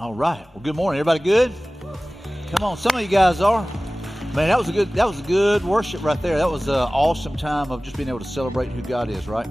All right. Well, good morning. Everybody good? Come on. Some of you guys are. Man, that was a good that was a good worship right there. That was an awesome time of just being able to celebrate who God is, right?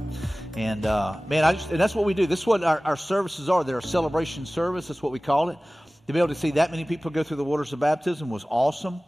And uh, man, I just and that's what we do. This is what our, our services are. They're a celebration service. That's what we call it. To be able to see that many people go through the waters of baptism was awesome.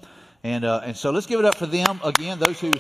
And uh, and so let's give it up for them again. Those who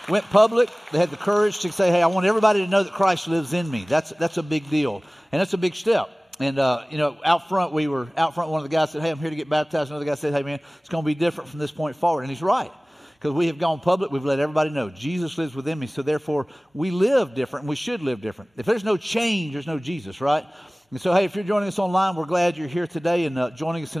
went public, they had the courage to say, "Hey, I want everybody to know that Christ lives in me." That's that's a big deal, and that's a big step. And, uh, you know, out front, we were out front. One of the guys said, Hey, I'm here to get baptized. Another guy said, Hey, man, it's going to be different from this point forward. And he's right. Because we have gone public, we've let everybody know Jesus lives within me. So therefore, we live different and we should live different. If there's no change, there's no Jesus, right? And so, hey, if you're joining us online, we're glad you're here today and uh, joining us in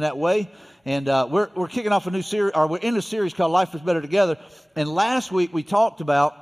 that way. And uh, we're, we're kicking off a new series, or we're in a series called Life is Better Together. And last week we talked about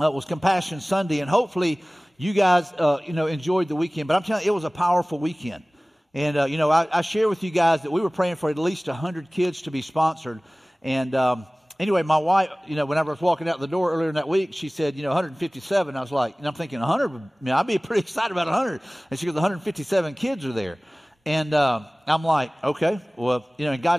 uh, was Compassion Sunday, and hopefully you guys, uh, you know, enjoyed the weekend. But I'm telling you, it was a powerful weekend. And, uh, you know, I, I share with you guys that we were praying for at least 100 kids to be sponsored. And um, anyway, my wife, you know, whenever I was walking out the door earlier in that week, she said, you know, 157. I was like, and I'm thinking 100, I mean, I'd be pretty excited about 100. And she goes, 157 kids are there. And uh, I'm like, okay, well, you know, and God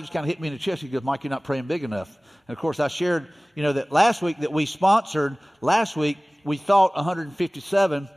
just kind of hit me in the chest. He goes, Mike, you're not praying big enough. And of course, I shared, you know, that last week that we sponsored, last week, we thought 157,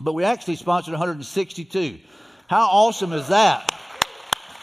but we actually sponsored 162. How awesome is that?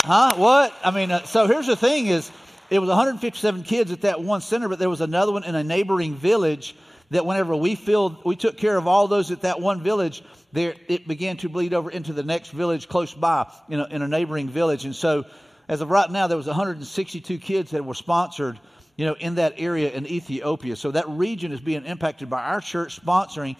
Huh? What? I mean, uh, so here's the thing is, it was 157 kids at that one center, but there was another one in a neighboring village that whenever we filled, we took care of all those at that one village, there, it began to bleed over into the next village close by in a, in a neighboring village. And so as of right now, there was 162 kids that were sponsored, you know, in that area in Ethiopia. So that region is being impacted by our church sponsoring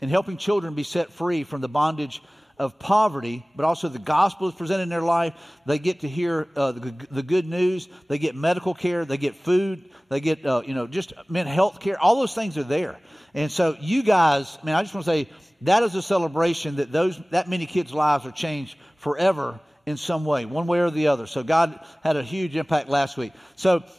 and helping children be set free from the bondage of poverty, but also the gospel is presented in their life. They get to hear uh, the, the, good news. They get medical care. They get food. They get, uh, you know, just mental health care. All those things are there. And so you guys, man, I just want to say that is a celebration that those that many kids' lives are changed forever in some way, one way or the other. So God had a huge impact last week. So,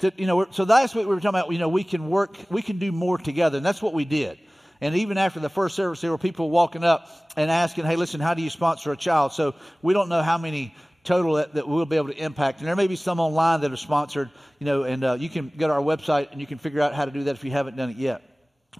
to, you know, so last week we were talking about, you know, we can work, we can do more together, and that's what we did. And even after the first service, there were people walking up and asking, hey, listen, how do you sponsor a child? So we don't know how many total that, that we'll be able to impact. And there may be some online that are sponsored, you know, and uh, you can go to our website and you can figure out how to do that if you haven't done it yet.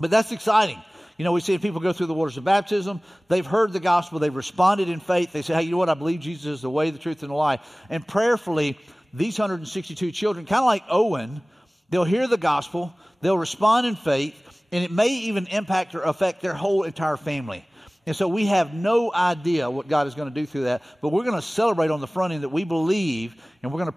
But that's exciting. You know, we see people go through the waters of baptism. They've heard the gospel. They've responded in faith. They say, hey, you know what? I believe Jesus is the way, the truth, and the life. And prayerfully, these 162 children, kind of like Owen, they'll hear the gospel. They'll respond in faith and it may even impact or affect their whole entire family. And so we have no idea what God is going to do through that, but we're going to celebrate on the front end that we believe, and we're going to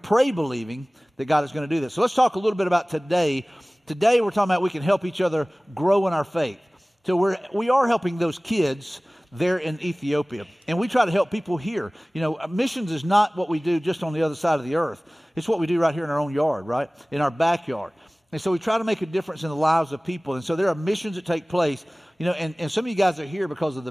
pray believing that God is going to do this. So let's talk a little bit about today. Today we're talking about we can help each other grow in our faith. So we're we are helping those kids there in Ethiopia, and we try to help people here. You know, missions is not what we do just on the other side of the earth. It's what we do right here in our own yard, right in our backyard. And so we try to make a difference in the lives of people. And so there are missions that take place, you know, and, and some of you guys are here because of the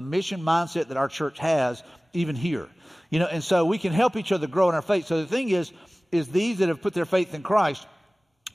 mission mindset that our church has, even here. You know, and so we can help each other grow in our faith. So the thing is, is these that have put their faith in Christ,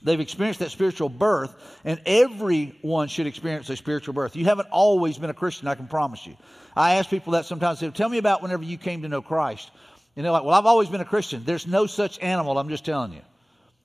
they've experienced that spiritual birth, and everyone should experience a spiritual birth. You haven't always been a Christian, I can promise you. I ask people that sometimes, They tell me about whenever you came to know Christ. And they're like, well, I've always been a Christian. There's no such animal, I'm just telling you.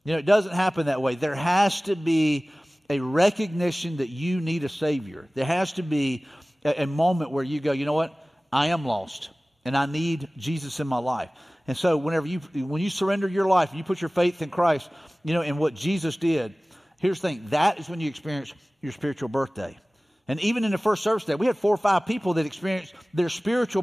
You know, it doesn't happen that way. There has to be a recognition that you need a Savior. There has to be a, a moment where you go, you know what? I am lost and I need Jesus in my life. And so whenever you when you surrender your life, and you put your faith in Christ, you know, in what Jesus did, here's the thing, that is when you experience your spiritual birthday. And even in the first service day, we had four or five people that experienced their spiritual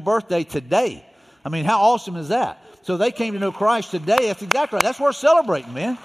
birthday today. I mean, how awesome is that? So they came to know Christ today. That's exactly right. That's worth celebrating, man.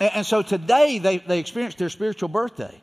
And, and so today they, they experienced their spiritual birthday.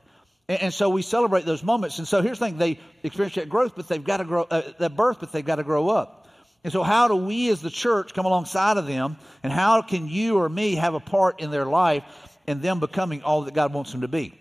And, and, so we celebrate those moments. And so here's the thing they experience that growth, but they've got to grow, uh, that birth, but they've got to grow up. And so, how do we as the church come alongside of them? And how can you or me have a part in their life and them becoming all that God wants them to be?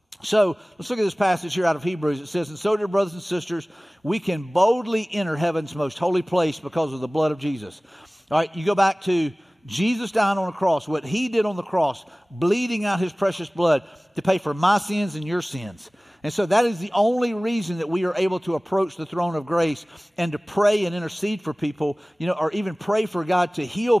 So, let's look at this passage here out of Hebrews. It says, And so, dear brothers and sisters, we can boldly enter heaven's most holy place because of the blood of Jesus. All right, you go back to Jesus dying on the cross, what he did on the cross, bleeding out his precious blood to pay for my sins and your sins. And so that is the only reason that we are able to approach the throne of grace and to pray and intercede for people, you know, or even pray for God to heal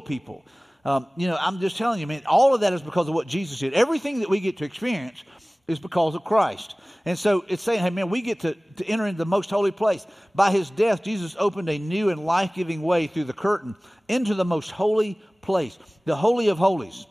people. Um, you know, I'm just telling you, man, all of that is because of what Jesus did. Everything that we get to experience is because of Christ. And so it's saying, hey, man, we get to, to enter into the most holy place. By his death, Jesus opened a new and life giving way through the curtain into the most holy place, the Holy of Holies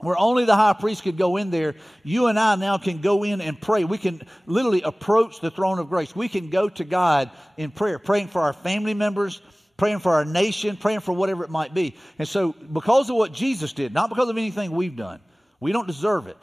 where only the high priest could go in there, you and I now can go in and pray. We can literally approach the throne of grace. We can go to God in prayer, praying for our family members, praying for our nation, praying for whatever it might be. And so, because of what Jesus did, not because of anything we've done, we don't deserve it.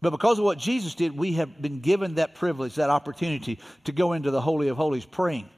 But because of what Jesus did, we have been given that privilege, that opportunity to go into the Holy of Holies praying.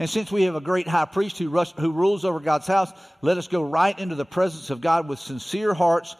And since we have a great high priest who, rules over God's house, let us go right into the presence of God with sincere hearts,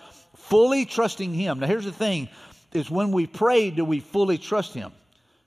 fully trusting Him. Now, here's the thing is when we pray, do we fully trust Him?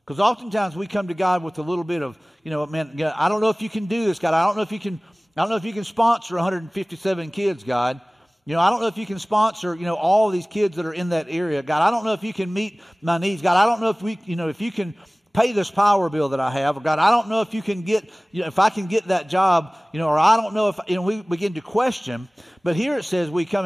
Because oftentimes we come to God with a little bit of, you know, man, I don't know if you can do this, God. I don't know if you can, I don't know if you can sponsor 157 kids, God. You know, I don't know if you can sponsor, you know, all these kids that are in that area. God, I don't know if you can meet my needs. God, I don't know if we, you know, if you can pay this power bill that I have. Or God, I don't know if you can get, you know, if I can get that job, you know, or I don't know if, you know, we begin to question. But here it says we come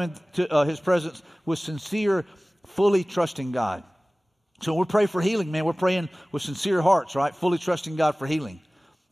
into uh, his presence with sincere, fully trusting God. So we pray for healing, man, we're praying with sincere hearts, right? Fully trusting God for healing.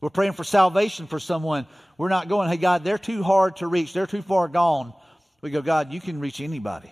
We're praying for salvation for someone. We're not going, hey, God, they're too hard to reach. They're too far gone. We go, God, you can reach anybody.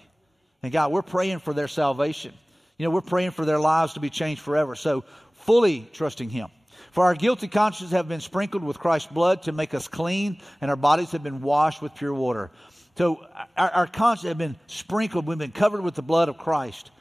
And God, we're praying for their salvation. You know, we're praying for their lives to be changed forever. So fully trusting Him. For our guilty consciences have been sprinkled with Christ's blood to make us clean, and our bodies have been washed with pure water. So our, our consciences have been sprinkled. We've been covered with the blood of Christ.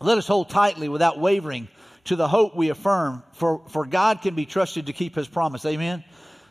Let us hold tightly without wavering to the hope we affirm, for, for God can be trusted to keep his promise. Amen?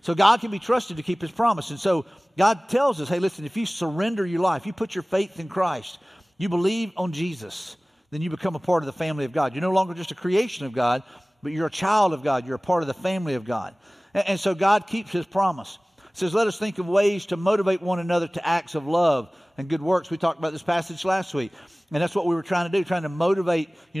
So God can be trusted to keep his promise. And so God tells us, hey, listen, if you surrender your life, you put your faith in Christ, you believe on Jesus, then you become a part of the family of God. You're no longer just a creation of God, but you're a child of God. You're a part of the family of God. And, and so God keeps his promise. It says, let us think of ways to motivate one another to acts of love and good works. We talked about this passage last week. And that's what we were trying to do, trying to motivate, you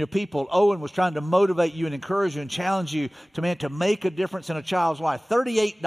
know, people. Owen was trying to motivate you and encourage you and challenge you to man to make a difference in a child's life. $38.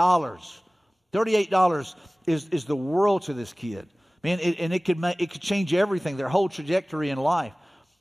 $38 is, is the world to this kid. Man, it, and it could make, it could change everything, their whole trajectory in life.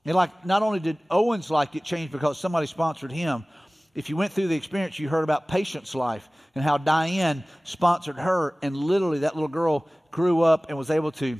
And like not only did Owen's life get changed because somebody sponsored him, if you went through the experience, you heard about Patient's life and how Diane sponsored her, and literally that little girl grew up and was able to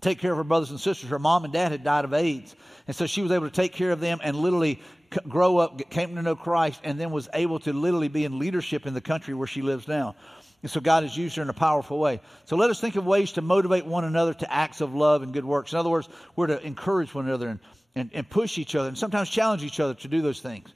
take care of her brothers and sisters. Her mom and dad had died of AIDS, and so she was able to take care of them and literally grow up, came to know Christ, and then was able to literally be in leadership in the country where she lives now. And so God has used her in a powerful way. So let us think of ways to motivate one another to acts of love and good works. In other words, we're to encourage one another and, and, and push each other and sometimes challenge each other to do those things.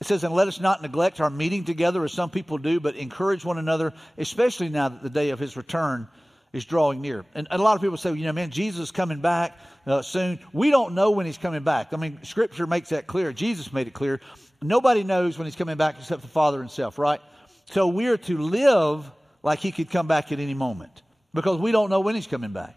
It says, and let us not neglect our meeting together as some people do, but encourage one another, especially now that the day of his return is drawing near. And, a lot of people say, you know, man, Jesus is coming back uh, soon. We don't know when he's coming back. I mean, Scripture makes that clear. Jesus made it clear. Nobody knows when he's coming back except the Father himself, right? So we're to live like he could come back at any moment because we don't know when he's coming back.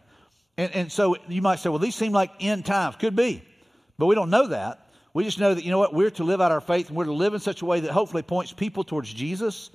And, and so you might say, well, these seem like end times. Could be. But we don't know that. We just know that, you know what, we're to live out our faith and we're to live in such a way that hopefully points people towards Jesus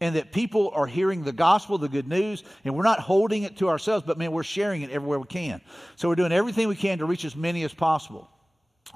and that people are hearing the gospel, the good news, and we're not holding it to ourselves, but man, we're sharing it everywhere we can. So we're doing everything we can to reach as many as possible.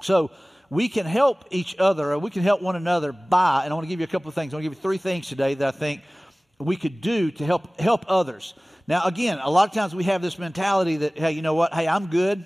So we can help each other, or we can help one another by, and I want to give you a couple of things. I want to give you three things today that I think we could do to help help others. Now, again, a lot of times we have this mentality that, hey, you know what? Hey, I'm good.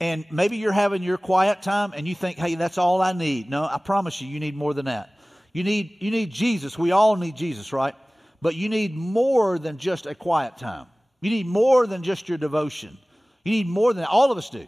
And maybe you're having your quiet time and you think, hey, that's all I need. No, I promise you, you need more than that. You need, you need Jesus. We all need Jesus, right? But you need more than just a quiet time. You need more than just your devotion. You need more than all of us do.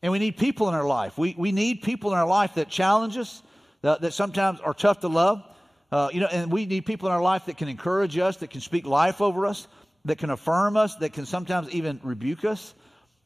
And we need people in our life. We, we need people in our life that challenge us, that, that sometimes are tough to love. Uh, you know, and we need people in our life that can encourage us, that can speak life over us, that can affirm us, that can sometimes even rebuke us.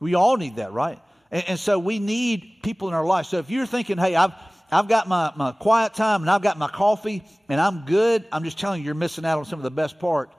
We all need that, right? And, and, so we need people in our life. So if you're thinking, hey, I've, I've got my, my quiet time and I've got my coffee and I'm good, I'm just telling you, you're missing out on some of the best part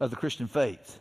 of the Christian faith.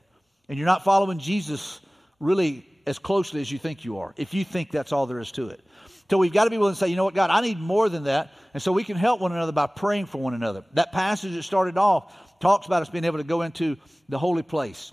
And you're not following Jesus really as closely as you think you are, if you think that's all there is to it. So we've got to be willing to say, you know what, God, I need more than that. And so we can help one another by praying for one another. That passage that started off talks about us being able to go into the holy place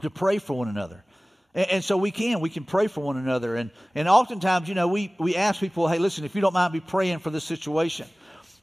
to pray for one another. And, and, so we can, we can pray for one another. And, and oftentimes, you know, we, we ask people, hey, listen, if you don't mind me praying for this situation.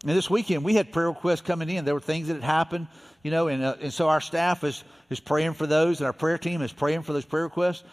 And this weekend, we had prayer requests coming in. There were things that had happened, you know, and, uh, and so our staff is, is praying for those, and our prayer team is praying for those prayer requests.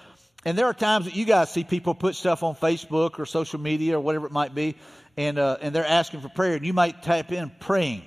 And there are times that you guys see people put stuff on Facebook or social media or whatever it might be, and, uh, and they're asking for prayer, and you might type in praying.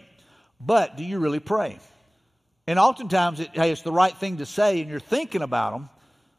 But do you really pray? And oftentimes, it, hey, it's the right thing to say, and you're thinking about them,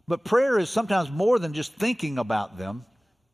but prayer is sometimes more than just thinking about them.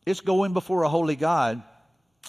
It's going before a holy God,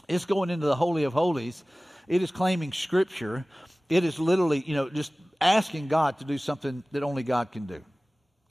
it's going into the Holy of Holies, it is claiming Scripture, it is literally, you know, just asking God to do something that only God can do.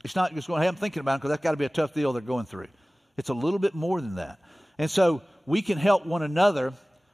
It's not just going, hey, I'm thinking about it because that's got to be a tough deal they're going through. It's a little bit more than that. And so we can help one another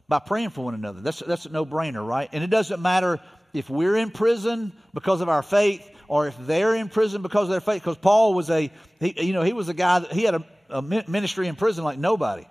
by praying for one another. That's, that's a no brainer, right? And it doesn't matter if we're in prison because of our faith or if they're in prison because of their faith. Because Paul was a, he, you know, he was a guy that he had a, a ministry in prison like nobody.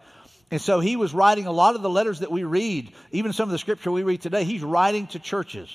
And so he was writing a lot of the letters that we read, even some of the scripture we read today, he's writing to churches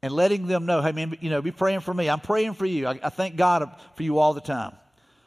and letting them know, hey, man, you know, be praying for me. I'm praying for you. I, I thank God for you all the time.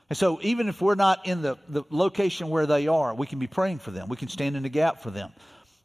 And so, even if we're not in the, the location where they are, we can be praying for them. We can stand in the gap for them.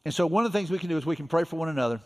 And so, one of the things we can do is we can pray for one another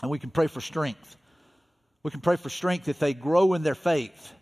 and we can pray for strength. We can pray for strength if they grow in their faith.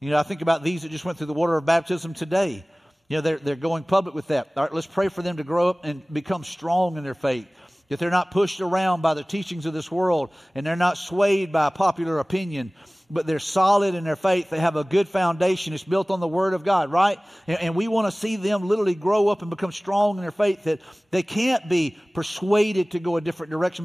You know, I think about these that just went through the water of baptism today. You know, they're, they're going public with that. All right, let's pray for them to grow up and become strong in their faith that they're not pushed around by the teachings of this world and they're not swayed by popular opinion, but they're solid in their faith. They have a good foundation. It's built on the Word of God, right? And, and we want to see them literally grow up and become strong in their faith that they can't be persuaded to go a different direction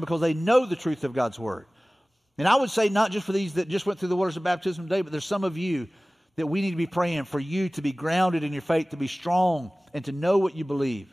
because they know the truth of God's Word. And I would say not just for these that just went through the waters of baptism today, but there's some of you that we need to be praying for you to be grounded in your faith, to be strong, and to know what you believe.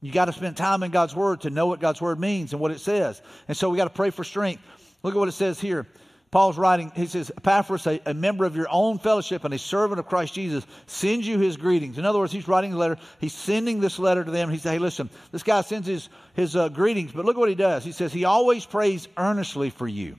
You got to spend time in God's Word to know what God's Word means and what it says. And so we got to pray for strength. Look at what it says here. Paul's writing, he says, Epaphras, a, a, member of your own fellowship and a servant of Christ Jesus, sends you his greetings. In other words, he's writing a letter. He's sending this letter to them. He says, hey, listen, this guy sends his, his uh, greetings, but look what he does. He says, he always prays earnestly for you.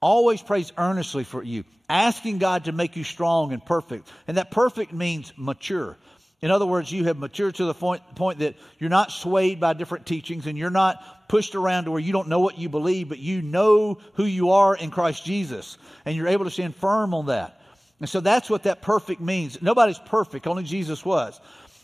Always prays earnestly for you, asking God to make you strong and perfect. And that perfect means mature. In other words, you have matured to the point, point, that you're not swayed by different teachings and you're not pushed around to where you don't know what you believe, but you know who you are in Christ Jesus. And you're able to stand firm on that. And so that's what that perfect means. Nobody's perfect, only Jesus was.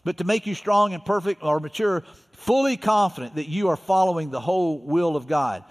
But to make you strong and perfect or mature, fully confident that you are following the whole will of God.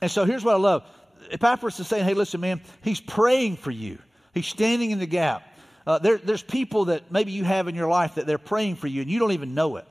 And so here's what I love Epaphras is saying, hey, listen, man, he's praying for you, he's standing in the gap. Uh, there, there's people that maybe you have in your life that they're praying for you and you don't even know it.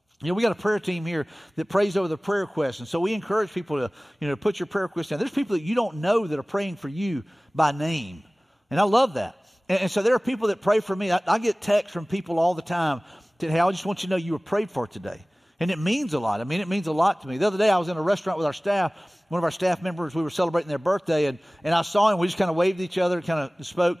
You know, we got a prayer team here that prays over the prayer requests. And so we encourage people to, you know, put your prayer requests down. There's people that you don't know that are praying for you by name. And I love that. And, and so there are people that pray for me. I, I get texts from people all the time that, hey, I just want you to know you were prayed for today. And it means a lot. I mean, it means a lot to me. The other day I was in a restaurant with our staff. One of our staff members, we were celebrating their birthday, and, and I saw him. We just kind of waved at each other, kind of spoke.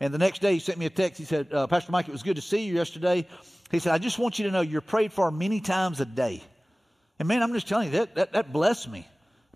And the next day he sent me a text. He said, uh, Pastor Mike, it was good to see you yesterday. He said, I just want you to know you're prayed for many times a day. And man, I'm just telling you, that, that, that blessed me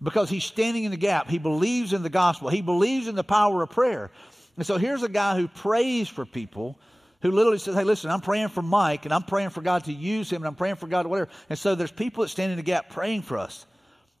because he's standing in the gap. He believes in the gospel, he believes in the power of prayer. And so here's a guy who prays for people who literally says, Hey, listen, I'm praying for Mike and I'm praying for God to use him and I'm praying for God whatever. And so there's people that stand in the gap praying for us.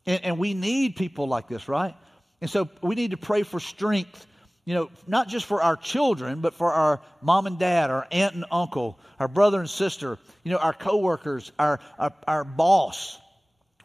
And, and we need people like this, right? And so we need to pray for strength, you know, not just for our children, but for our mom and dad, our aunt and uncle, our brother and sister, you know, our coworkers, our, our, our boss.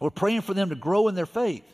We're praying for them to grow in their faith.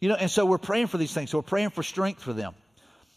You know, and so we're praying for these things. So we're praying for strength for them.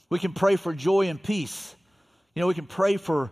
We can pray for joy and peace. You know, we can pray for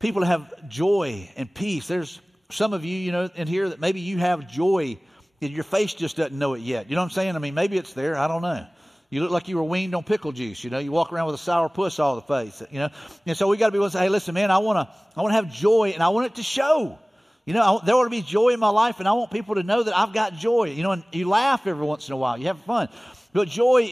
people have joy and peace. There's some of you, you know, in here that maybe you have joy and your face just doesn't know it yet. You know what I'm saying? I mean, maybe it's there. I don't know. You look like you were weaned on pickle juice. You know, you walk around with a sour puss all the face. You know, and so we got to be able to say, "Hey, listen, man, I want to, I want to have joy, and I want it to show." You know, I, there ought to be joy in my life, and I want people to know that I've got joy. You know, and you laugh every once in a while. You have fun, but joy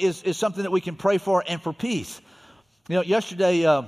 is is something that we can pray for, and for peace. You know, yesterday. Uh,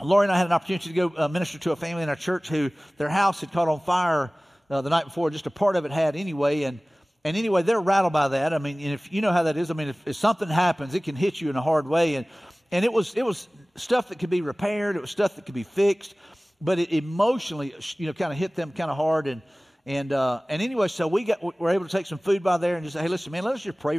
Lori and I had an opportunity to go uh, minister to a family in our church who their house had caught on fire uh, the night before. Just a part of it had anyway, and and anyway, they're rattled by that. I mean, if you know how that is, I mean, if, if something happens, it can hit you in a hard way, and and it was it was stuff that could be repaired. It was stuff that could be fixed, but it emotionally, you know, kind of hit them kind of hard, and and uh, and anyway, so we got we're able to take some food by there and just say, hey, listen, man, let us just pray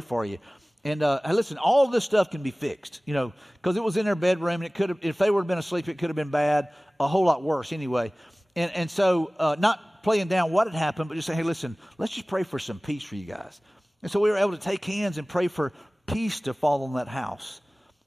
for you. And uh, listen, all this stuff can be fixed, you know, because it was in their bedroom, and it could have, if they would have been asleep, it could have been bad, a whole lot worse anyway. And and so, uh, not playing down what had happened, but just saying, hey, listen, let's just pray for some peace for you guys. And so we were able to take hands and pray for peace to fall on that house.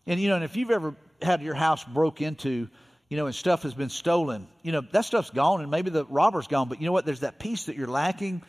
And you know, and if you've ever had your house broke into, you know, and stuff has been stolen, you know, that stuff's gone, and maybe the robber's gone, but you know what? There's that peace that you're lacking,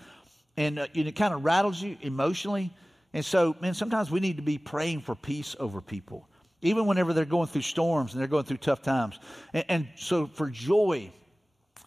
and uh, it kind of rattles you emotionally. And so, man, sometimes we need to be praying for peace over people, even whenever they're going through storms and they're going through tough times. And, and so, for joy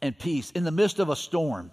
and peace in the midst of a storm,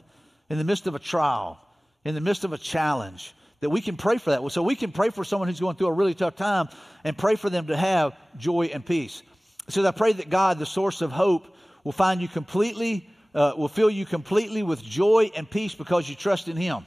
in the midst of a trial, in the midst of a challenge, that we can pray for that. So, we can pray for someone who's going through a really tough time and pray for them to have joy and peace. So, I pray that God, the source of hope, will find you completely, uh, will fill you completely with joy and peace because you trust in Him.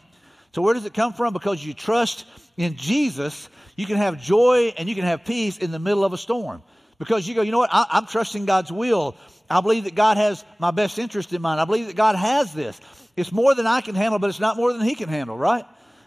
So, where does it come from? Because you trust in Jesus, you can have joy and you can have peace in the middle of a storm. Because you go, you know what? I, am trusting God's will. I believe that God has my best interest in mind. I believe that God has this. It's more than I can handle, but it's not more than He can handle, right?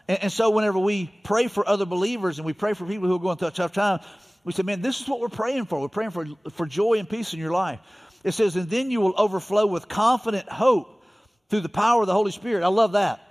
And, and so, whenever we pray for other believers and we pray for people who are going through a tough time, we say, man, this is what we're praying for. We're praying for, for joy and peace in your life. It says, and then you will overflow with confident hope through the power of the Holy Spirit. I love that.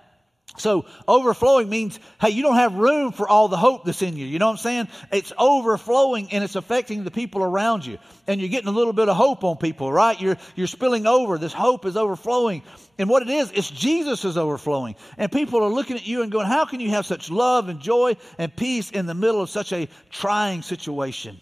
So overflowing means, hey, you don't have room for all the hope that's in you. You know what I'm saying? It's overflowing and it's affecting the people around you. And you're getting a little bit of hope on people, right? You're, you're spilling over. This hope is overflowing. And what it is, it's Jesus is overflowing. And people are looking at you and going, how can you have such love and joy and peace in the middle of such a trying situation?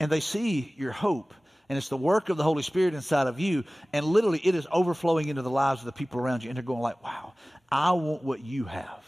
And they see your hope and it's the work of the Holy Spirit inside of you, and literally it is overflowing into the lives of the people around you, and they're going like, "Wow, I want what you have.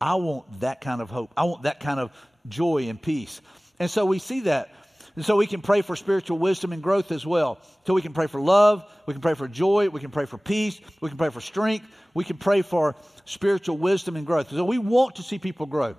I want that kind of hope. I want that kind of joy and peace. And so we see that. And so we can pray for spiritual wisdom and growth as well. So we can pray for love, we can pray for joy, we can pray for peace, we can pray for strength, we can pray for spiritual wisdom and growth. So we want to see people grow.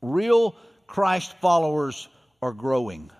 Real Christ followers are growing.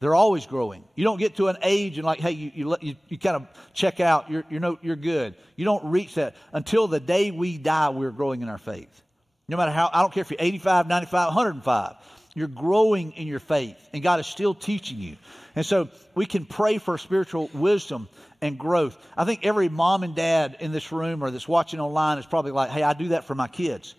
They're always growing. You don't get to an age and like, hey, you, you, you, you kind of check out. You're, you're, no, you're good. You don't reach that until the day we die. We're growing in our faith. No matter how, I don't care if you're 85, 95, 105. You're growing in your faith, and God is still teaching you. And so we can pray for spiritual wisdom and growth. I think every mom and dad in this room or that's watching online is probably like, hey, I do that for my kids.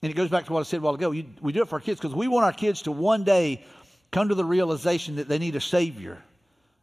And it goes back to what I said a while ago. we do it for our kids because we want our kids to one day come to the realization that they need a Savior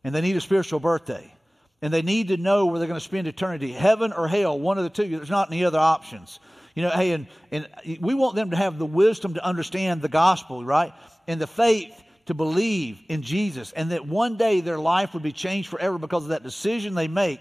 and they need a spiritual birthday. And they need to know where they're going to spend eternity heaven or hell, one of the two. There's not any other options. You know, hey, and, and we want them to have the wisdom to understand the gospel, right? And the faith to believe in Jesus. And that one day their life would be changed forever because of that decision they make.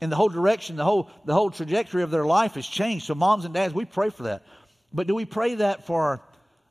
And the whole direction, the whole, the whole trajectory of their life is changed. So, moms and dads, we pray for that. But do we pray that for our,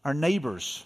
our neighbors?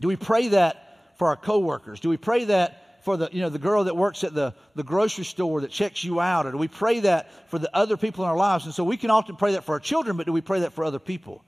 Do we pray that for our coworkers? Do we pray that for the, you know, the girl that works at the, the grocery store that checks you out? Or do we pray that for the other people in our lives? And so we can often pray that for our children, but do we pray that for other people?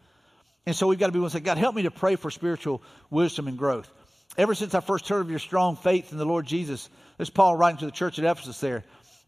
And so we've got to be able to say, God, help me to pray for spiritual wisdom and growth. Ever since I first heard of your strong faith in the Lord Jesus, this Paul writing to the church at Ephesus there,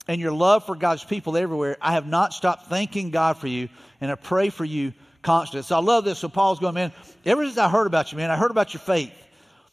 and your love for God's people everywhere, I have not stopped thanking God for you, and I pray for you constantly. So I love this. So Paul's going, man, ever since I heard about you, man, I heard about your faith.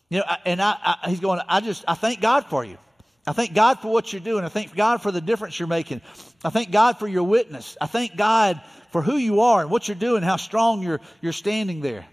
You know, and I, I, he's going, I just, I thank God for you. I thank God for what you're doing. I thank God for the difference you're making. I thank God for your witness. I thank God for who you are and what you're doing, how strong you're, you're standing there.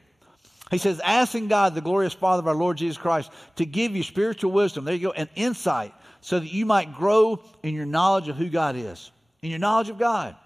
He says, asking God, the glorious Father of our Lord Jesus Christ, to give you spiritual wisdom, there you go, and insight, so that you might grow in your knowledge of who God is, in your knowledge of God.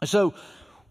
And so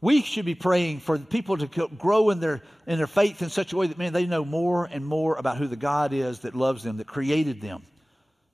we should be praying for people to grow in their, in their faith in such a way that, man, they know more and more about who the God is that loves them, that created them,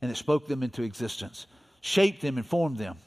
and that spoke them into existence, shaped them, and formed them.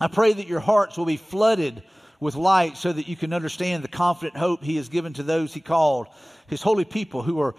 I pray that your hearts will be flooded with light so that you can understand the confident hope he has given to those he called, his holy people who are,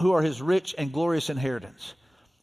who are his rich and glorious inheritance.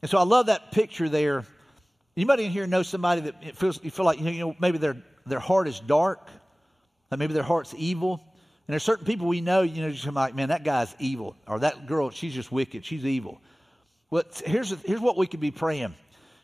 And so I love that picture there. Anybody in here know somebody that feels you feel like you know maybe their their heart is dark, maybe their heart's evil. And there's certain people we know, you know, just like, man, that guy's evil, or that girl, she's just wicked, she's evil. Well, here's here's what we could be praying.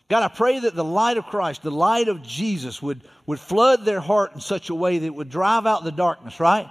God, I pray that the light of Christ, the light of Jesus, would, would flood their heart in such a way that it would drive out the darkness, right?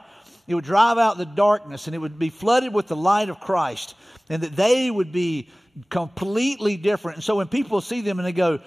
It would drive out the darkness and it would be flooded with the light of Christ, and that they would be completely different. And so when people see them and they go,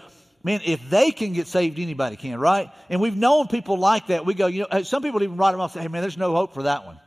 man, if they can get saved, anybody can, right? And we've known people like that. We go, you know, uh, some people even write them off and say, hey, man, there's no hope for that one.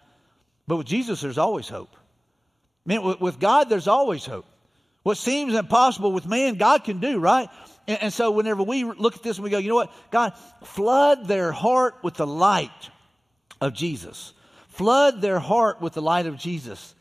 But with Jesus, there's always hope. Man, with, with God, there's always hope. What seems impossible with man, God can do, right? And, and, so whenever we look at this and we go, you know what? God, flood their heart with the light of Jesus. Flood their heart with the light of Jesus.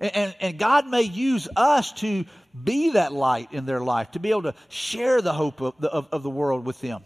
And, and, God may use us to be that light in their life, to be able to share the hope of the, of, of the world with them.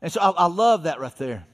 And so I, I love that right there.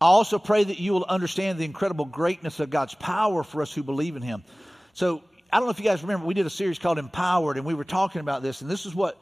I also pray that you will understand the incredible greatness of God's power for us who believe in Him. So I don't know if you guys remember, we did a series called Empowered, and we were talking about this, and this is what,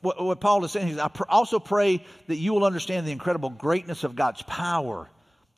what, what Paul is saying. He's, I pr- also pray that you will understand the incredible greatness of God's power,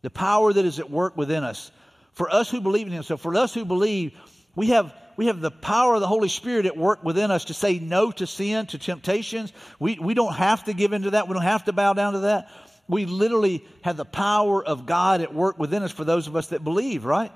the power that is at work within us. For us who believe in Him, so for us who believe, we have we have the power of the Holy Spirit at work within us to say no to sin, to temptations. We, we don't have to give into that. We don't have to bow down to that. We literally have the power of God at work within us for those of us that believe, right?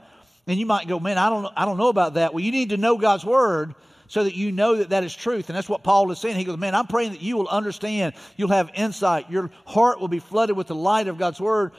And you might go, man, I don't, I don't know about that. Well, you need to know God's word so that you know that that is truth. And that's what Paul is saying. He goes, man, I'm praying that you will understand. You'll have insight. Your heart will be flooded with the light of God's word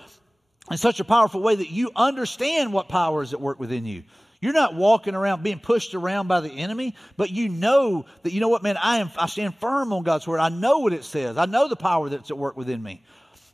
in such a powerful way that you understand what power is at work within you. You're not walking around being pushed around by the enemy, but you know that, you know what, man, I, am, I stand firm on God's word. I know what it says. I know the power that's at work within me.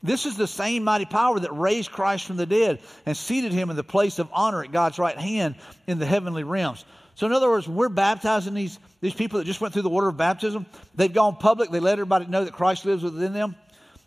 This is the same mighty power that raised Christ from the dead and seated him in the place of honor at God's right hand in the heavenly realms. So, in other words, we're baptizing these, these people that just went through the water of baptism. They've gone public. They let everybody know that Christ lives within them.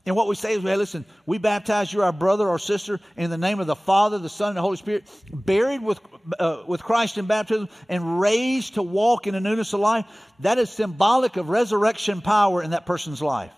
And what we say is, hey, listen, we baptize you, our brother or sister, in the name of the Father, the Son, and the Holy Spirit, buried with, uh, with Christ in baptism, and raised to walk in a newness of life. That is symbolic of resurrection power in that person's life.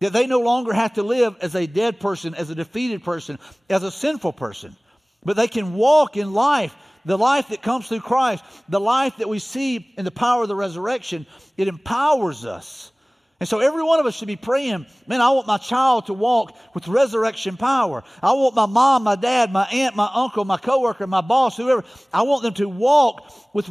That they no longer have to live as a dead person, as a defeated person, as a sinful person, but they can walk in life, the life that comes through Christ, the life that we see in the power of the resurrection. It empowers us. And so every one of us should be praying, man, I want my child to walk with resurrection power. I want my mom, my dad, my aunt, my uncle, my coworker, my boss, whoever, I want them to walk with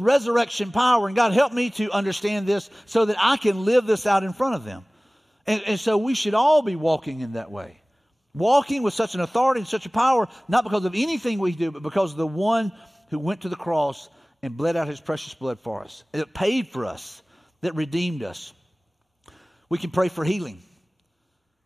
resurrection power. And God, help me to understand this so that I can live this out in front of them. And, and so we should all be walking in that way. Walking with such an authority and such a power, not because of anything we do, but because of the one who went to the cross and bled out his precious blood for us. that paid for us, that redeemed us. We can pray for healing.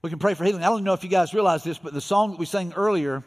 We can pray for healing. I don't know if you guys realize this, but the song that we sang earlier,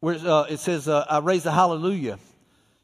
where uh, it says, uh, I raise the hallelujah.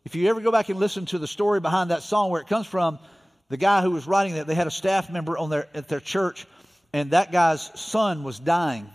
If you ever go back and listen to the story behind that song, where it comes from, the guy who was writing that, they had a staff member on their, at their church, and that guy's son was dying.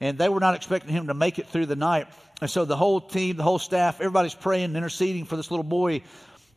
And they were not expecting him to make it through the night. And so the whole team, the whole staff, everybody's praying and interceding for this little boy.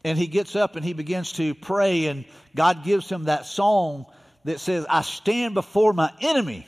And he gets up and he begins to pray, and God gives him that song that says, I stand before my enemy,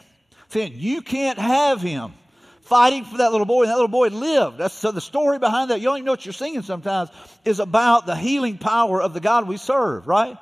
saying, You can't have him. Fighting for that little boy, and that little boy lived. That's, so the story behind that, you don't even know what you're singing sometimes, is about the healing power of the God we serve, right?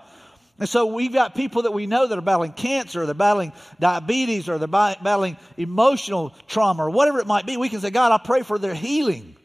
And so we've got people that we know that are battling cancer, they're battling diabetes, or they're battling emotional trauma, or whatever it might be. We can say, God, I pray for their healing.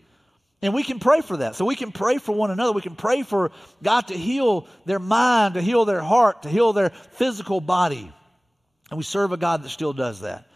And we can pray for that. So we can pray for one another. We can pray for God to heal their mind, to heal their heart, to heal their physical body. And we serve a God that still does that.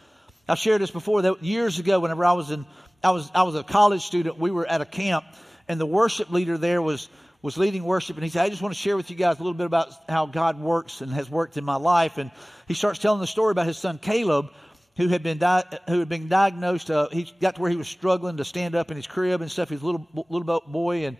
I've shared this before that years ago, whenever I was in, I was, I was a college student, we were at a camp, and the worship leader there was, was leading worship, and he said, I just want to share with you guys a little bit about how God works and has worked in my life. And he starts telling the story about his son Caleb, who had been di- who had been diagnosed. Uh, he got to where he was struggling to stand up in his crib and stuff. He was a little little boy, and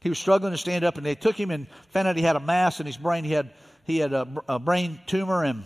he was struggling to stand up. And they took him and found out he had a mass in his brain. He had he had a, a brain tumor. And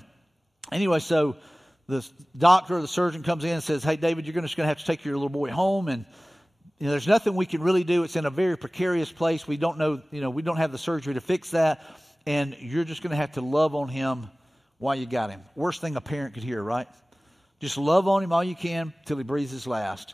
anyway, so the doctor or the surgeon comes in and says, "Hey, David, you're just going to have to take your little boy home." And you know, there's nothing we can really do. It's in a very precarious place. We don't know. You know, we don't have the surgery to fix that. and you're just going to have to love on him while you got him. Worst thing a parent could hear, right? Just love on him all you can till he breathes his last.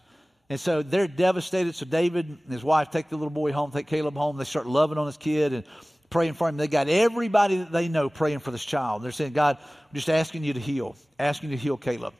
And so they're devastated. So David and his wife take the little boy home, take Caleb home. They start loving on his kid and praying for him. They got everybody that they know praying for this child. They're saying, God, we're just asking you to heal, asking you to heal Caleb.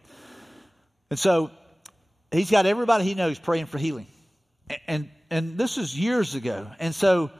And so he's got everybody he knows praying for healing. And, and this is years ago. And so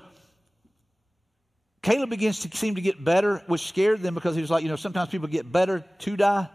Caleb begins to seem to get better, which scared them because he was like, you know, sometimes people get better to die.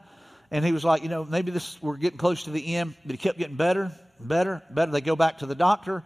And he was like, you know, maybe this we're getting close to the end, but he kept getting better, better, better. They go back to the doctor,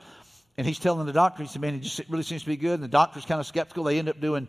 and he's telling the doctor, he said, man, he just really seems to be good. And the doctor's kind of skeptical. They end up doing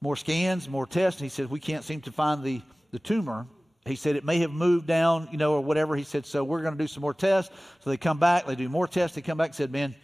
more scans, more tests. And he said, we can't seem to find the, the tumor. He said it may have moved down, you know, or whatever. He said, so we're going to do some more tests. So they come back, they do more tests. They come back and said, man,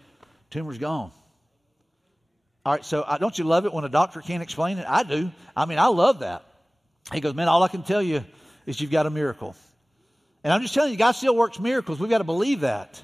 tumor's gone. All right, so uh, don't you love it when a doctor can't explain it? I do. I mean, I love that. He goes, man, all I can tell you is you've got a miracle. And I'm just telling you, God still works miracles. We've got to believe that.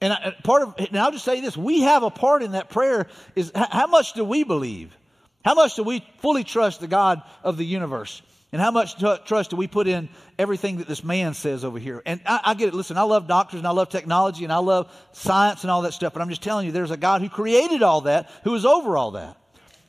And I, part of, and I'll just say this: we have a part in that prayer. Is how much do we believe? How much do we fully trust the God of the universe? And how much t- trust do we put in everything that this man says over here? And I, I, get it. Listen, I love doctors and I love technology and I love science and all that stuff. But I'm just telling you, there's a God who created all that, who is over all that.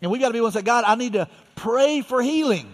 And we've got to be to say, God, I need to pray for healing.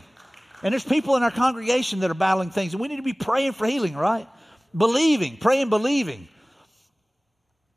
And there's people in our congregation that are battling things, and we need to be praying for healing, right? Believing, praying, believing.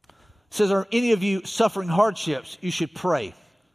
It says, Are any of you suffering hardships? You should pray.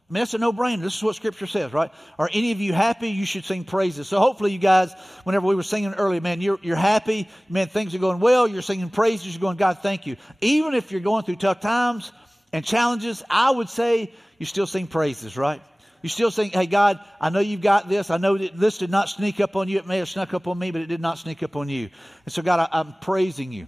I mean, that's a no brainer. This is what Scripture says, right? Are any of you happy? You should sing praises. So hopefully, you guys, whenever we were singing earlier, man, you're, you're happy. Man, things are going well. You're singing praises. You're going, God, thank you. Even if you're going through tough times and challenges, I would say you still sing praises, right? You still sing, hey, God, I know you've got this. I know that this did not sneak up on you. It may have snuck up on me, but it did not sneak up on you. And so, God, I, I'm praising you.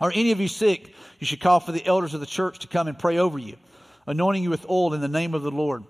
Are any of you sick? You should call for the elders of the church to come and pray over you anointing you with oil in the name of the Lord.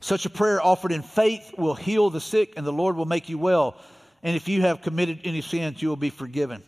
Such a prayer offered in faith will heal the sick, and the Lord will make you well. And if you have committed any sins, you will be forgiven.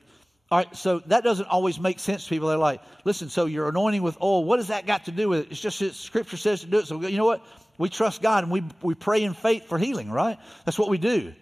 All right, so that doesn't always make sense to people. They're like, listen, so you're anointing with oil. What does that got to do with it? It's just that Scripture says to do it. So you know what? We trust God and we, we pray in faith for healing, right? That's what we do.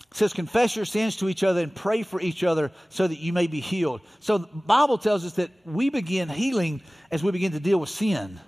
It says, confess your sins to each other and pray for each other so that you may be healed. So the Bible tells us that we begin healing as we begin to deal with sin.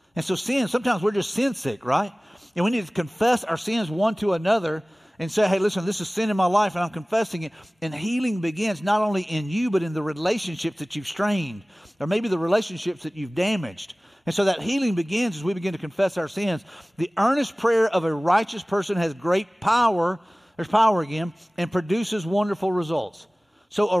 And so sin, sometimes we're just sin sick, right? And we need to confess our sins one to another and say, hey, listen, this is sin in my life and I'm confessing it. And healing begins not only in you, but in the relationships that you've strained or maybe the relationships that you've damaged. And so that healing begins as we begin to confess our sins. The earnest prayer of a righteous person has great power there's power again, and produces wonderful results. So, a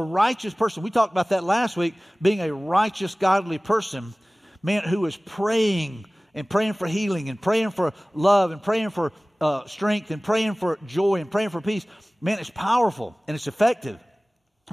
righteous person, we talked about that last week, being a righteous, godly person, man who is praying and praying for healing and praying for love and praying for uh, strength and praying for joy and praying for peace. Man, it's powerful and it's effective.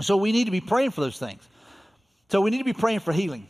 So, we need to be praying for those things. So, we need to be praying for healing.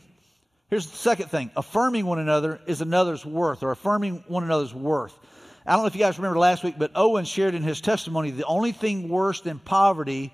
Here's the second thing affirming one another is another's worth, or affirming one another's worth. I don't know if you guys remember last week, but Owen shared in his testimony the only thing worse than poverty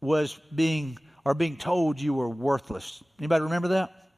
was being or being told you were worthless. Anybody remember that?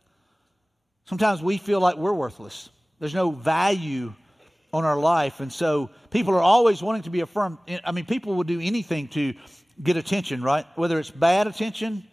Sometimes we feel like we're worthless. There's no value on our life, and so people are always wanting to be affirmed. I mean, people will do anything to get attention, right? Whether it's bad attention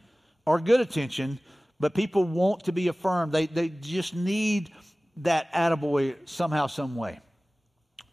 or good attention, but people want to be affirmed. They they just need that attaboy somehow, some way.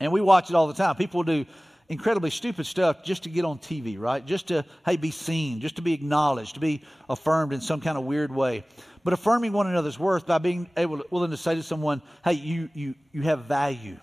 And we watch it all the time. People do incredibly stupid stuff just to get on TV, right? Just to, hey, be seen, just to be acknowledged, to be affirmed in some kind of weird way. But affirming one another's worth by being able willing to say to someone, hey, you, you, you have value.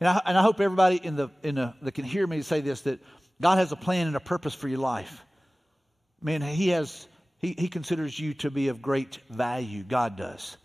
And I, and I hope everybody in the, in the, that can hear me say this, that God has a plan and a purpose for your life. Man, he has, he, he considers you to be of great value. God does.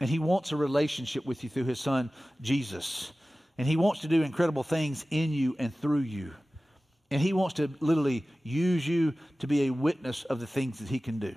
And he wants a relationship with you through his son, Jesus. And He wants to do incredible things in you and through you. And He wants to literally use you to be a witness of the things that He can do.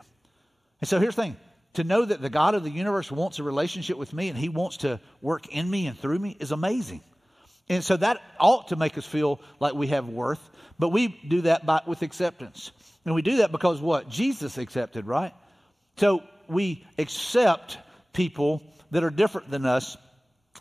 And so here's the thing to know that the God of the universe wants a relationship with me and He wants to work in me and through me is amazing. And so that ought to make us feel like we have worth, but we do that by, with acceptance. And we do that because what? Jesus accepted, right? So we accept people that are different than us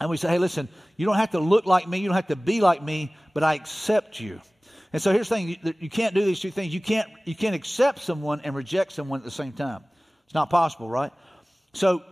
And we say, hey, listen, you don't have to look like me, you don't have to be like me, but I accept you. And so here's the thing you, can't do these two things. You can't, you can't accept someone and reject someone at the same time. It's not possible, right? So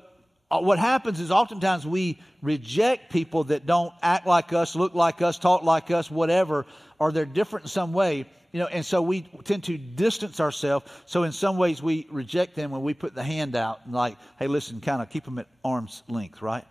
Uh, what happens is oftentimes we reject people that don't act like us, look like us, talk like us, whatever, or they're different in some way. You know, and so we tend to distance ourselves. So in some ways we reject them when we put the hand out and like, hey, listen, kind of keep them at arm's length, right?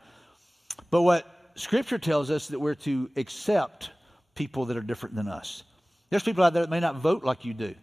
But what Scripture tells us that we're to accept people that are different than us. There's people out there that may not vote like you do.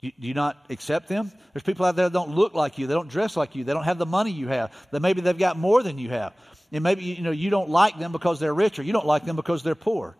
Do you not accept them? There's people out there that don't look like you. They don't dress like you. They don't have the money you have. That maybe they've got more than you have. And maybe you know you don't like them because they're rich, or you don't like them because they're poor.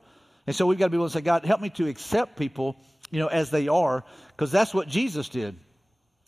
And so we've got to be able to say, God, help me to accept people, you know, as they are, because that's what Jesus did.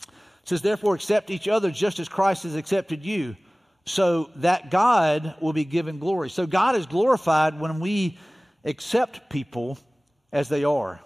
It says, therefore, accept each other just as Christ has accepted you, so that God will be given glory. So God is glorified when we accept people as they are.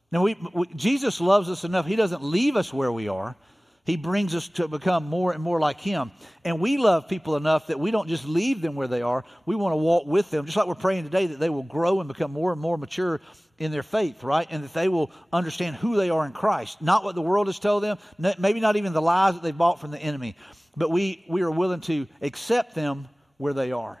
Now, we, we, Jesus loves us enough. He doesn't leave us where we are. He brings us to become more and more like Him. And we love people enough that we don't just leave them where they are. We want to walk with them, just like we're praying today that they will grow and become more and more mature in their faith, right? And that they will understand who they are in Christ. Not what the world has told them, maybe not even the lies that they've bought from the enemy. But we, we are willing to accept them where they are.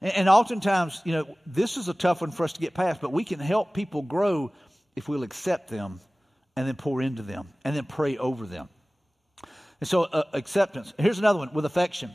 And, and oftentimes, you know, this is a tough one for us to get past, but we can help people grow if we'll accept them and then pour into them and then pray over them. And so, uh, acceptance. Here's another one with affection.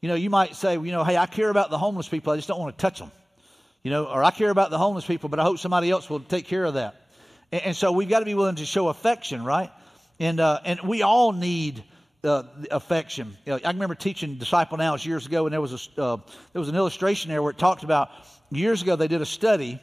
You know, you might say, you know, hey, I care about the homeless people, I just don't want to touch them. You know, or I care about the homeless people, but I hope somebody else will take care of that. And, and so, we've got to be willing to show affection, right? And uh, and we all need uh, affection. You know, I remember teaching Disciple Now years ago, and there was a uh, there was an illustration there where it talked about years ago they did a study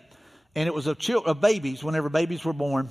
and it was of, chil- of babies whenever babies were born.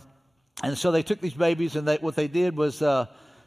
And so they took these babies, and they, what they did was uh,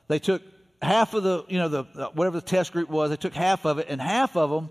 they took half of the, you know, the uh, whatever the test group was, they took half of it, and half of them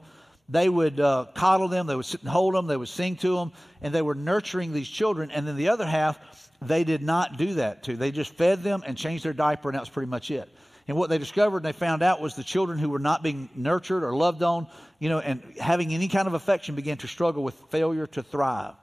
they would uh, coddle them, they would sit and hold them, they would sing to them, and they were nurturing these children. And then the other half, they did not do that to. They just fed them and changed their diaper, and that was pretty much it. And what they discovered and they found out was the children who were not being nurtured or loved on, you know, and having any kind of affection began to struggle with failure to thrive.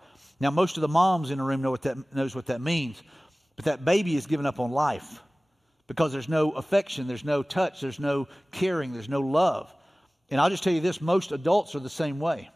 Now, most of the moms in the room know what that knows what that means, but that baby is given up on life because there's no affection, there's no touch, there's no caring, there's no love. And I'll just tell you this: most adults are the same way.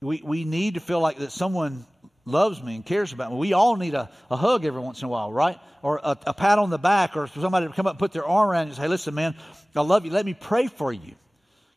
We we need to feel like that someone loves me and cares about me. We all need a, a hug every once in a while, right? Or a, a pat on the back, or somebody to come up and put their arm around you and say, "Hey, listen, man, I love you. Let me pray for you."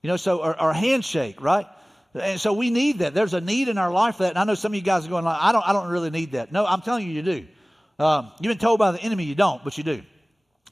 You know, so our, a handshake, right? And so we need that. There's a need in our life for that. And I know some of you guys are going, like, I don't, I don't really need that. No, I'm telling you, you do. Um, you've been told by the enemy you don't, but you do.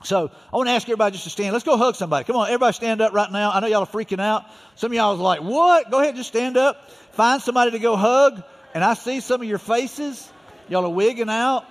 So I want to ask everybody just to stand. Let's go hug somebody. Come on, everybody stand up right now. I know y'all are freaking out. Some of y'all was like, what? Go ahead, just stand up. Find somebody to go hug. And I see some of your faces. Y'all are wigging out.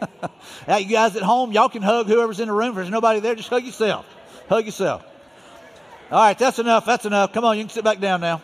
Now, you guys at home, y'all can hug whoever's in the room. If there's nobody there, just hug yourself. Hug yourself. All right, that's enough. That's enough. Come on, you can sit back down now.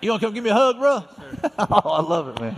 You want to come give me a hug, bro? oh, I love it, man.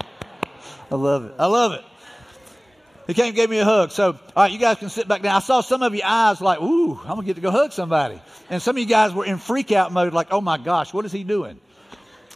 I love it. I love it. He came and gave me a hug. So, all right, you guys can sit back down. I saw some of your eyes like, ooh, I'm going to get to go hug somebody. And some of you guys were in freak out mode, like, oh my gosh, what is he doing?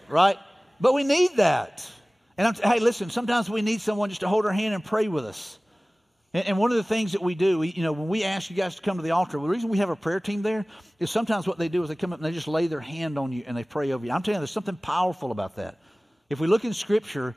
Right? But we need that. And I'm, hey, listen, sometimes we need someone just to hold our hand and pray with us. And, one of the things that we do, you know, when we ask you guys to come to the altar, the reason we have a prayer team there is sometimes what they do is they come up and they just lay their hand on you and they pray over you. I'm telling you, there's something powerful about that. If we look in Scripture,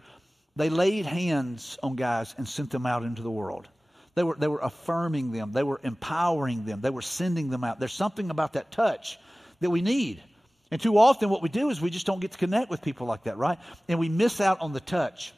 they laid hands on guys and sent them out into the world. They were, they were affirming them, they were empowering them, they were sending them out. There's something about that touch that we need. And too often, what we do is we just don't get to connect with people like that, right? And we miss out on the touch.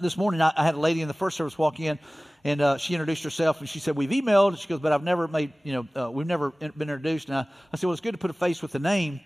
This morning, I, I had a lady in the first service walk in, and uh, she introduced herself and she said, We've emailed. And she goes, But I've never made, you know, uh, we've never been introduced. And I, I, said, Well, it's good to put a face with the name.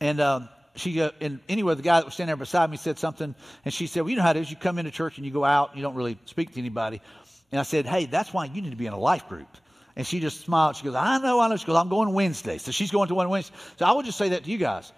And uh, she, uh, and anyway, the guy that was standing there beside me said something. And she said, Well, you know how it is. You come into church and you go out and you don't really speak to anybody. And I said, Hey, that's why you need to be in a life group. And she just smiled. She goes, I know, I know. She goes, I'm going Wednesday. So she's going to one Wednesday. So I would just say that to you guys.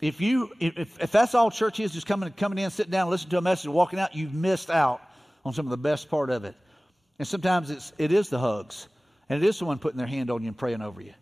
If you, if, if that's all church is, just coming, coming in, sitting down, listening to a message, walking out, you've missed out on some of the best part of it. And sometimes it's, it is the hugs. And it is someone putting their hand on you and praying over you.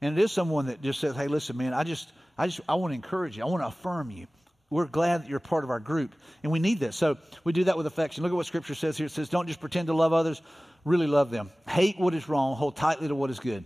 And it is someone that just says, hey, listen, man, I just, I just, I want to encourage you. I want to affirm you. We're glad that you're part of our group, and we need this. So we do that with affection. Look at what Scripture says here. It says, don't just pretend to love others, really love them. Hate what is wrong, hold tightly to what is good.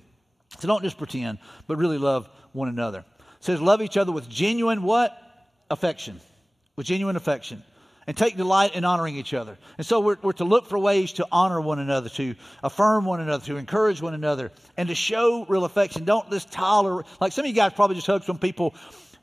So don't just pretend, but really love one another. It says, love each other with genuine what? Affection. With genuine affection and take delight in honoring each other. And so we're, we're to look for ways to honor one another, to affirm one another, to encourage one another, and to show real affection. Don't just tolerate, like some of you guys probably just hugged some people,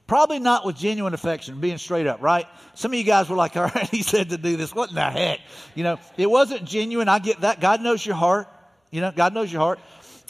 probably not with genuine affection, being straight up, right? Some of you guys were like, all right, he said to do this. What in the heck? You know, it wasn't genuine. I get that. God knows your heart. You know, God knows your heart.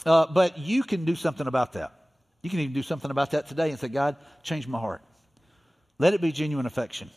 Uh, but you can do something about that. You can even do something about that today and say, God, change my heart. Let it be genuine affection.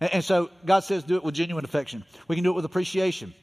And, and so God says, do it with genuine affection. We can do it with appreciation.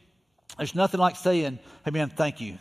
There's nothing like saying, hey, man, thank you.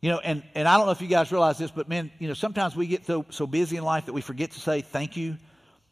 You know, and, and I don't know if you guys realize this, but man, you know, sometimes we get so, so busy in life that we forget to say thank you,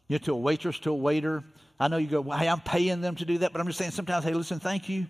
you know, to a waitress, to a waiter. I know you go, well, hey, I'm paying them to do that, but I'm just saying sometimes, hey, listen, thank you.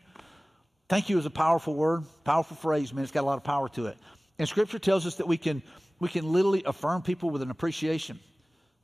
Thank you is a powerful word, powerful phrase, man. It's got a lot of power to it. And Scripture tells us that we can, we can literally affirm people with an appreciation.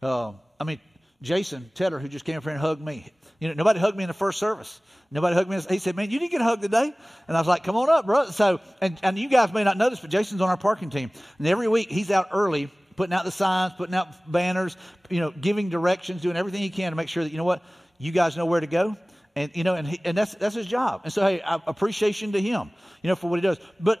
Uh, I mean, Jason Tedder, who just came up here and hugged me. You know, nobody hugged me in the first service. Nobody hugged me. He said, "Man, you didn't get a hug today." And I was like, "Come on up, bro." So, and, and you guys may not notice, but Jason's on our parking team, and every week he's out early, putting out the signs, putting out banners, you know, giving directions, doing everything he can to make sure that you know what you guys know where to go. And you know, and he, and that's that's his job. And so, hey, appreciation to him, you know, for what he does. But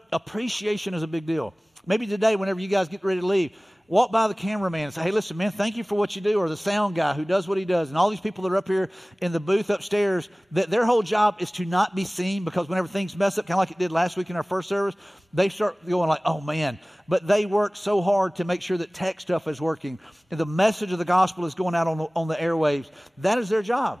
appreciation is a big deal. Maybe today, whenever you guys get ready to leave, walk by the cameraman and say, hey, listen, man, thank you for what you do, or the sound guy who does what he does, and all these people that are up here in the booth upstairs, that their whole job is to not be seen because whenever things mess up, kind of like it did last week in our first service, they start going like, oh man. But they work so hard to make sure that tech stuff is working and the message of the gospel is going out on the, on the airwaves. That is their job.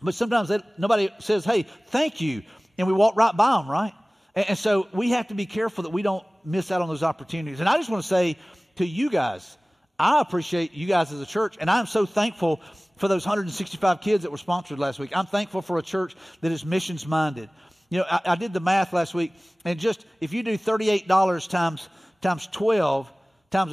But sometimes they, nobody says, hey, thank you. And we walk right by them, right? And, and so we have to be careful that we don't miss out on those opportunities. And I just want to say, to you guys. I appreciate you guys as a church, and I'm so thankful for those 165 kids that were sponsored last week. I'm thankful for a church that is missions minded. You know, I, I did the math last week, and just if you do $38 times times 12 times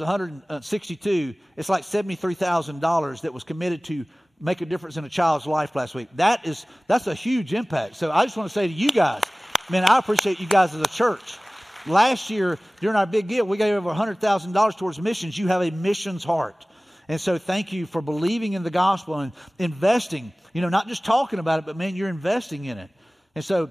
162, it's like $73,000 that was committed to make a difference in a child's life last week. That is that's a huge impact. So I just want to say to you guys, man, I appreciate you guys as a church. Last year, during our big give, we gave over $100,000 towards missions. You have a missions heart. And so thank you for believing in the gospel and investing, you know, not just talking about it, but man, you're investing in it. And so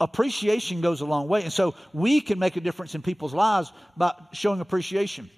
appreciation goes a long way. And so we can make a difference in people's lives by showing appreciation.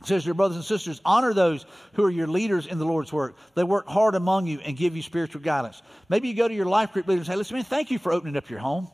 It says, Your brothers and sisters, honor those who are your leaders in the Lord's work. They work hard among you and give you spiritual guidance. Maybe you go to your life group leader and say, Listen, man, thank you for opening up your home.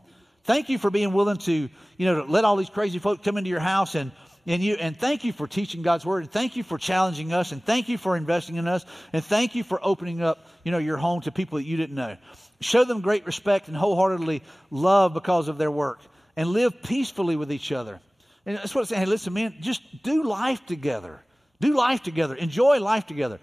Thank you for being willing to, you know, to let all these crazy folks come into your house and and you and thank you for teaching God's word and thank you for challenging us and thank you for investing in us and thank you for opening up, you know, your home to people that you didn't know. Show them great respect and wholeheartedly love because of their work and live peacefully with each other. And that's what I'm saying. Hey, listen, man, just do life together. Do life together. Enjoy life together.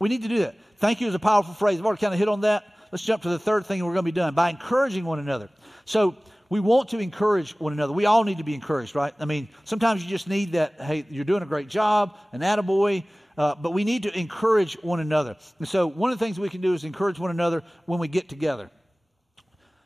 We need to do that. Thank you is a powerful phrase. I've already kind of hit on that. Let's jump to the third thing we're going to be done by encouraging one another. So we want to encourage one another. We all need to be encouraged, right? I mean, sometimes you just need that, hey, you're doing a great job, an attaboy, uh, but we need to encourage one another. And so one of the things we can do is encourage one another when we get together.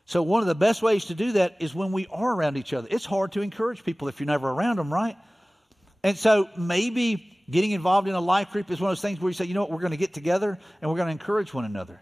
So one of the best ways to do that is when we are around each other. It's hard to encourage people if you're never around them, right? And so maybe getting involved in a life group is one of those things where you say, you know what, we're going to get together and we're going to encourage one another.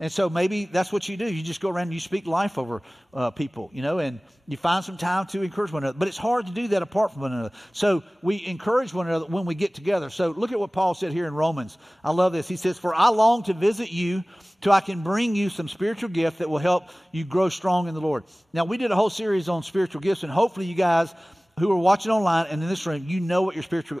And so maybe that's what you do. You just go around and you speak life over uh, people, you know, and you find some time to encourage one another. But it's hard to do that apart from one another. So we encourage one another when we get together. So look at what Paul said here in Romans. I love this. He says, For I long to visit you till I can bring you some spiritual gift that will help you grow strong in the Lord. Now, we did a whole series on spiritual gifts, and hopefully you guys who are watching online and in this room, you know what your spiritual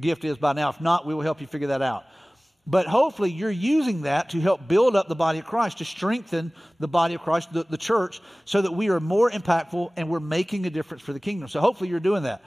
gift is by now. If not, we will help you figure that out. But hopefully, you're using that to help build up the body of Christ, to strengthen the body of Christ, the, the church, so that we are more impactful and we're making a difference for the kingdom. So, hopefully, you're doing that.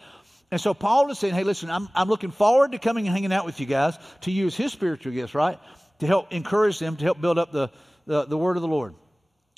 And so, Paul is saying, hey, listen, I'm, I'm looking forward to coming and hanging out with you guys to use his spiritual gifts, right? To help encourage them, to help build up the, the, the word of the Lord.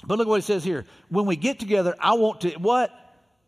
But look what he says here. When we get together, I want to what?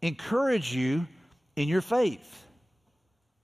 Encourage you in your faith.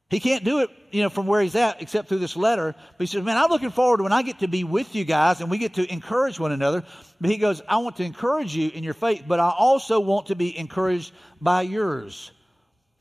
He can't do it, you know, from where he's at except through this letter. But he says, man, I'm looking forward to when I get to be with you guys and we get to encourage one another. But he goes, I want to encourage you in your faith, but I also want to be encouraged by yours.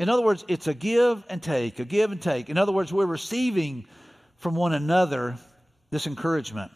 In other words, it's a give and take, a give and take. In other words, we're receiving from one another this encouragement.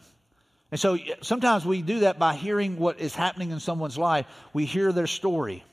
And so sometimes we do that by hearing what is happening in someone's life. We hear their story,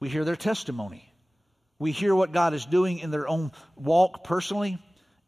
we hear their testimony. We hear what God is doing in their own walk personally,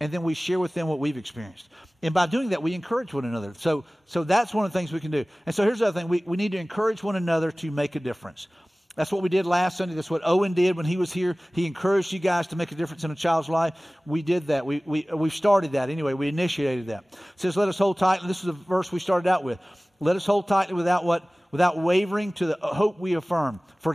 and then we share with them what we've experienced. And by doing that, we encourage one another. So, so that's one of the things we can do. And so here's the other thing we, we need to encourage one another to make a difference. That's what we did last Sunday. That's what Owen did when he was here. He encouraged you guys to make a difference in a child's life. We did that. We, we, we started that anyway. We initiated that. It says, let us hold tightly. This is the verse we started out with. Let us hold tightly without what? Without wavering to the hope we affirm. For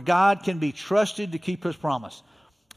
God can be trusted to keep his promise.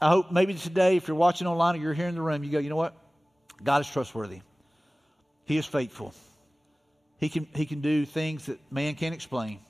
I hope maybe today, if you're watching online or you're here in the room, you go, you know what? God is trustworthy. He is faithful. He can, he can do things that man can't explain.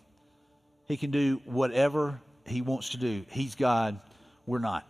He can do whatever he wants to do. He's God. We're not.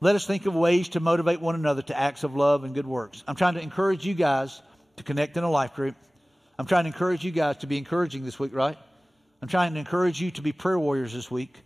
Let us think of ways to motivate one another to acts of love and good works. I'm trying to encourage you guys to connect in a life group. I'm trying to encourage you guys to be encouraging this week, right? I'm trying to encourage you to be prayer warriors this week.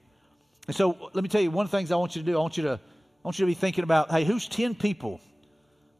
And so let me tell you one of the things I want you to do. I want you to I want you to be thinking about hey, who's 10 people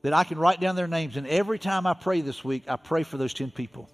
that I can write down their names? And every time I pray this week, I pray for those 10 people.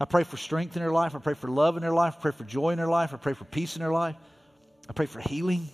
I pray for strength in their life. I pray for love in their life. I pray for joy in their life. I pray for peace in their life. I pray for healing,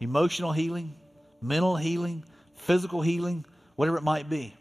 emotional healing, mental healing, physical healing, whatever it might be.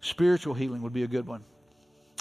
Spiritual healing would be a good one.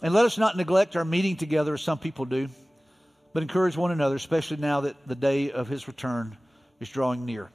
And let us not neglect our meeting together as some people do, but encourage one another, especially now that the day of his return is drawing near.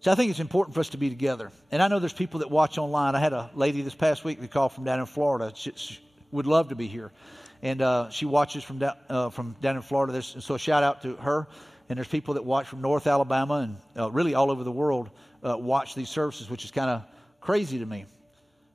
So I think it's important for us to be together. And I know there's people that watch online. I had a lady this past week that called from down in Florida. She, she would love to be here. And uh, she watches from down, uh, from down in Florida. There's, so shout out to her. And there's people that watch from North Alabama and uh, really all over the world uh, watch these services, which is kind of crazy to me.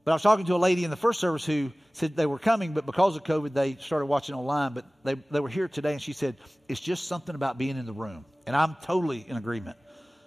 But I was talking to a lady in the first service who said they were coming, but because of COVID, they started watching online. But they, they were here today, and she said, It's just something about being in the room. And I'm totally in agreement.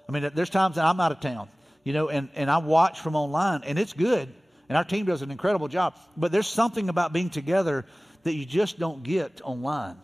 I mean, there's times that I'm out of town, you know, and, and I watch from online, and it's good. And our team does an incredible job. But there's something about being together that you just don't get online,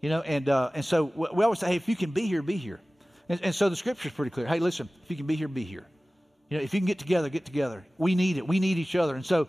you know. And, uh, and so we always say, hey, if you can be here, be here. And, and so the scripture is pretty clear. Hey, listen, if you can be here, be here. You know, if you can get together, get together. We need it. We need each other. And so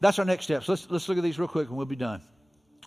that's our next steps. Let's, let's look at these real quick and we'll be done.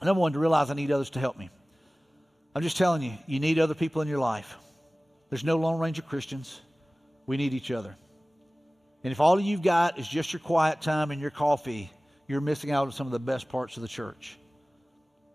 Number one, to realize I need others to help me. I'm just telling you, you need other people in your life. There's no Lone Ranger Christians. We need each other. And if all you've got is just your quiet time and your coffee, you're missing out on some of the best parts of the church.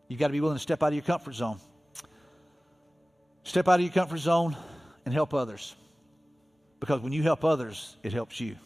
You've got to be willing to step out of your comfort zone. Step out of your comfort zone and help others. Because when you help others, it helps you.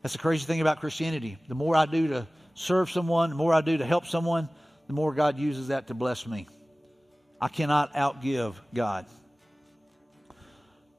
That's the crazy thing about Christianity. The more I do to serve someone, the more I do to help someone, the more God uses that to bless me. I cannot outgive God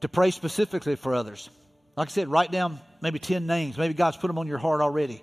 to pray specifically for others. Like I said, write down maybe 10 names. Maybe God's put them on your heart already.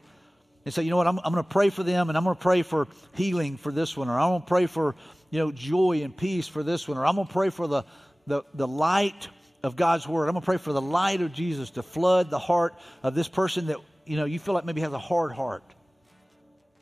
And say, you know what, I'm, I'm going to pray for them and I'm going to pray for healing for this one, or I'm going to pray for, you know, joy and peace for this one, or I'm going to pray for the, the, the light of God's word. I'm going to pray for the light of Jesus to flood the heart of this person that, you know, you feel like maybe has a hard heart.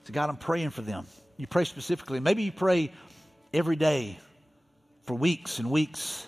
So, God, I'm praying for them. You pray specifically. Maybe you pray every day for weeks and weeks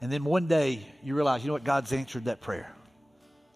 and then one day you realize, you know what, God's answered that prayer.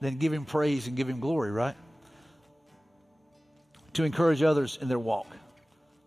Then give Him praise and give Him glory, right? To encourage others in their walk.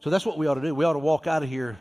So that's what we ought to do. We ought to walk out of here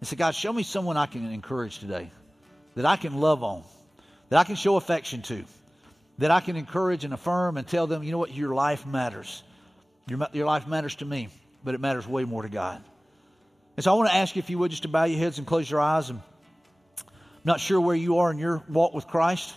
and say, God, show me someone I can encourage today, that I can love on, that I can show affection to, that I can encourage and affirm and tell them, you know what, your life matters. Your, your life matters to me, but it matters way more to God. And so I want to ask you, if you would, just to bow your heads and close your eyes and not sure where you are in your walk with Christ.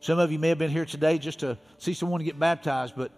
Some of you may have been here today just to see someone get baptized, but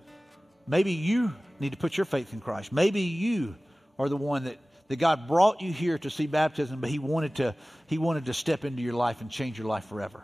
maybe you need to put your faith in Christ. Maybe you are the one that, that God brought you here to see baptism, but He wanted to He wanted to step into your life and change your life forever.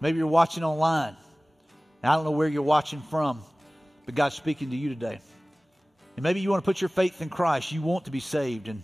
Maybe you're watching online. I don't know where you're watching from, but God's speaking to you today. And maybe you want to put your faith in Christ. You want to be saved. And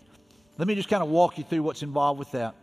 let me just kind of walk you through what's involved with that.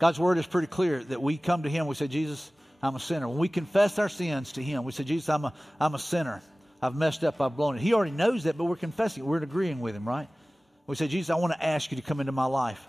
God's word is pretty clear that we come to Him, we say, Jesus, I'm a sinner. When we confess our sins to Him, we say, Jesus, I'm a, I'm a sinner. I've messed up. I've blown it. He already knows that, but we're confessing. it. We're agreeing with Him, right? We say, Jesus, I want to ask you to come into my life.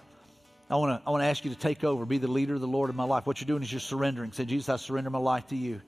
I want to, I want to ask you to take over, be the leader, of the Lord of my life. What you're doing is you're surrendering. Say, Jesus, I surrender my life to you.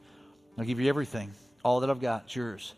I'll give you everything. All that I've got, it's yours.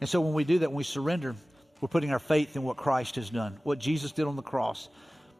And so when we do that, when we surrender, we're putting our faith in what Christ has done, what Jesus did on the cross.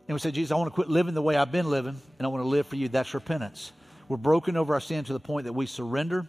And we say, Jesus, I want to quit living the way I've been living, and I want to live for you. That's repentance. We're broken over our sin to the point that we surrender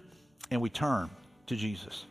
and we turn to Jesus.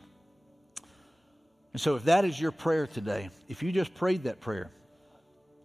And so, if that is your prayer today, if you just prayed that prayer,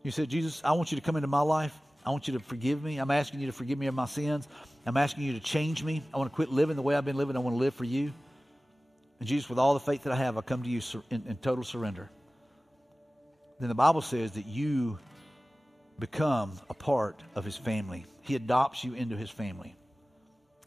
you said, Jesus, I want you to come into my life. I want you to forgive me. I'm asking you to forgive me of my sins. I'm asking you to change me. I want to quit living the way I've been living. I want to live for you. And Jesus, with all the faith that I have, I come to you in, in total surrender. Then the Bible says that you become a part of his family. He adopts you into his family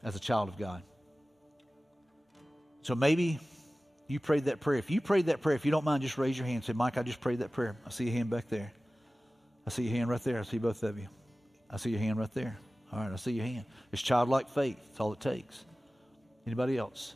as a child of God. So maybe you prayed that prayer. If you prayed that prayer, if you don't mind, just raise your hand. Say, Mike, I just prayed that prayer. I see your hand back there. I see your hand right there. I see both of you. I see your hand right there. All right, I see your hand. It's childlike faith. That's all it takes. Anybody else?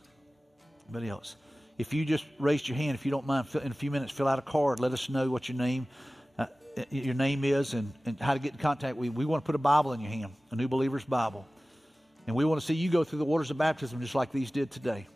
Anybody else? If you just raised your hand, if you don't mind, in a few minutes, fill out a card. Let us know what your name, your name is, and, and how to get in contact with you. We want to put a Bible in your hand, a New Believer's Bible, and we want to see you go through the waters of baptism just like these did today.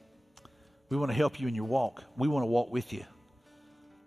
We want to help you in your walk. We want to walk with you.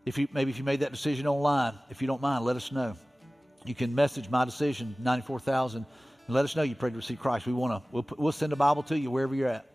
If you maybe if you made that decision online, if you don't mind, let us know. You can message my decision ninety four thousand and let us know you prayed to receive Christ. We want to we'll, we'll send a Bible to you wherever you're at.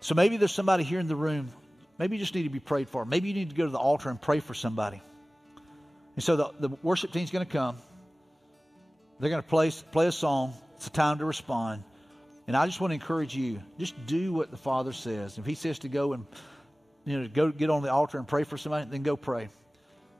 So maybe there's somebody here in the room. Maybe you just need to be prayed for. Maybe you need to go to the altar and pray for somebody. And so the, the worship team's going to come. They're going to play play a song. It's a time to respond. And I just want to encourage you, just do what the Father says. If He says to go and you know go get on the altar and pray for somebody, then go pray.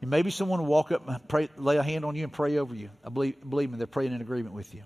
And maybe someone will walk up and pray, lay a hand on you and pray over you. I believe, believe me, they're praying in agreement with you.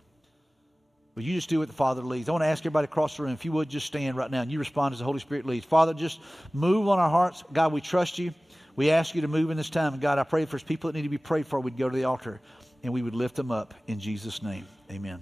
But you just do what the Father leads. I want to ask everybody across the room, if you would just stand right now and you respond as the Holy Spirit leads. Father, just move on our hearts. God, we trust you. We ask you to move in this time. And God, I pray for people that need to be prayed for, we'd go to the altar and we would lift them up in Jesus' name. Amen.